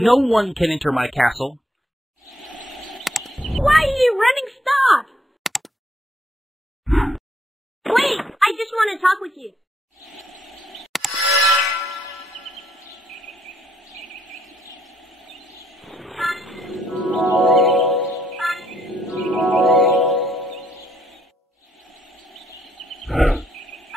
No one can enter my castle. Why are you running? Stop! Wait! I just want to talk with you.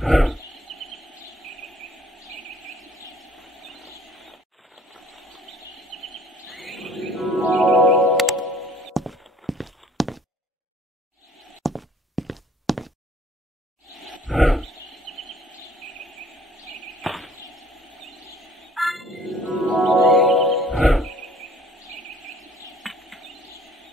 Huh?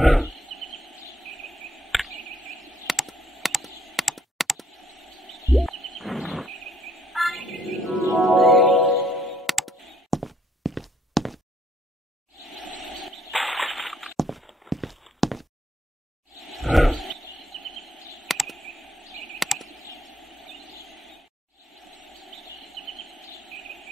Yes.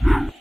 Yeah.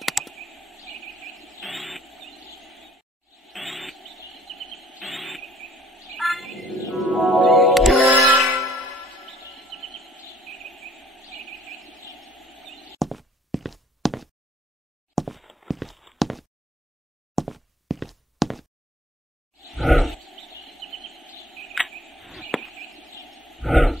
Yeah.